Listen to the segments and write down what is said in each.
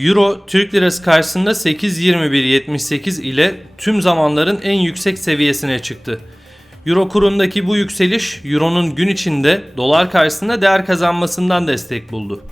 Euro Türk lirası karşısında 8.21.78 ile tüm zamanların en yüksek seviyesine çıktı. Euro kurundaki bu yükseliş Euro'nun gün içinde dolar karşısında değer kazanmasından destek buldu.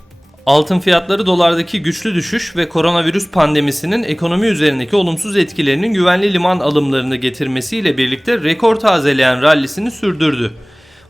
Altın fiyatları dolardaki güçlü düşüş ve koronavirüs pandemisinin ekonomi üzerindeki olumsuz etkilerinin güvenli liman alımlarını getirmesiyle birlikte rekor tazeleyen rallisini sürdürdü.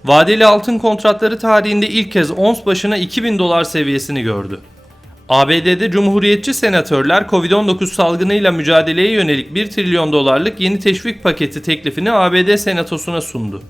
Vadeli altın kontratları tarihinde ilk kez ons başına 2000 dolar seviyesini gördü. ABD'de Cumhuriyetçi senatörler Covid-19 salgınıyla mücadeleye yönelik 1 trilyon dolarlık yeni teşvik paketi teklifini ABD senatosuna sundu.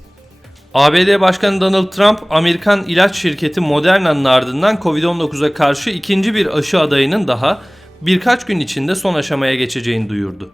ABD Başkanı Donald Trump, Amerikan ilaç şirketi Moderna'nın ardından Covid-19'a karşı ikinci bir aşı adayının daha birkaç gün içinde son aşamaya geçeceğini duyurdu.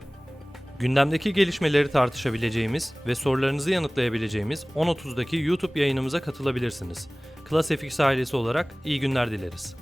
Gündemdeki gelişmeleri tartışabileceğimiz ve sorularınızı yanıtlayabileceğimiz 10.30'daki YouTube yayınımıza katılabilirsiniz. Class FX ailesi olarak iyi günler dileriz.